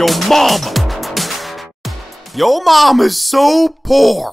Yo mama! Yo mom is so poor!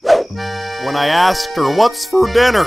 When I asked her what's for dinner,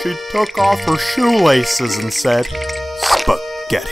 she took off her shoelaces and said, Spaghetti.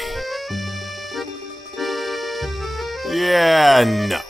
Yeah, no.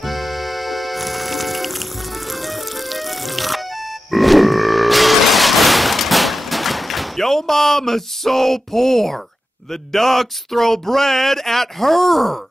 Yo mama's so poor. The ducks throw bread at her.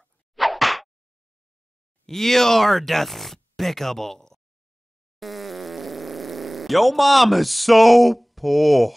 You're despicable. Yo is so poor.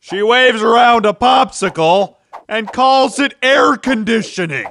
She waves around a popsicle and calls it air conditioning.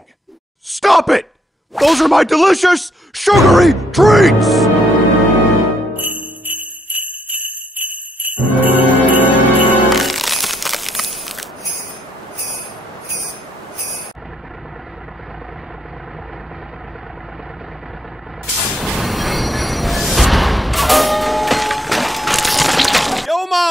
Stop it! Those are my delicious, sugary treats!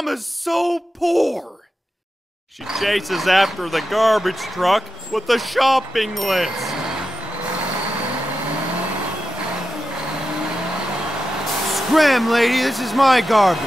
Mama's so poor. She chases after the garbage truck with a shopping list. Scram, lady, this is my garbage.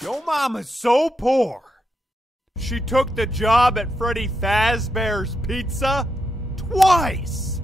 Yo mama's so poor. She took the job at Freddy Fazbear's Pizza twice.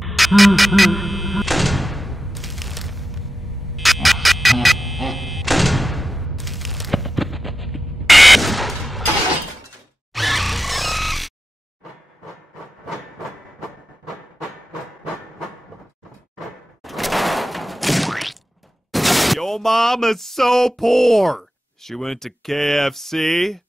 Yo mama's so poor. She went to KFC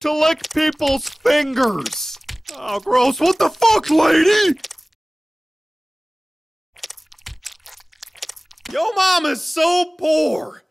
to lick people's fingers. Oh, gross. What the fuck, lady? Yo mama's so poor.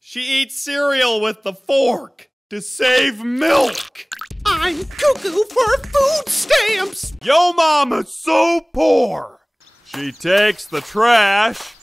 She eats cereal with the fork to save milk. I'm cuckoo for food stamps. Yo mama's so poor. She takes the trash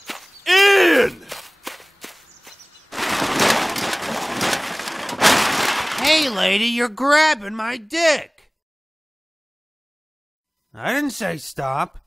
in. Lady, you're grabbing my dick. I didn't say stop.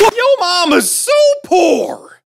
Yo mama's so poor.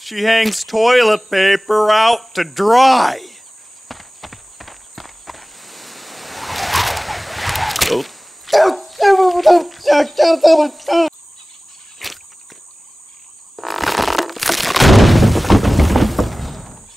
She hangs toilet paper out to dry.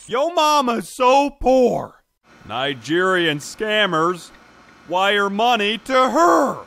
Yo mama's so poor. Nigerian scammers wire money to her.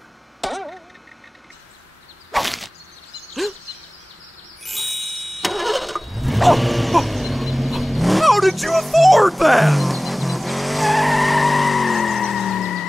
How did you afford that?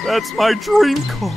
That's my dream car.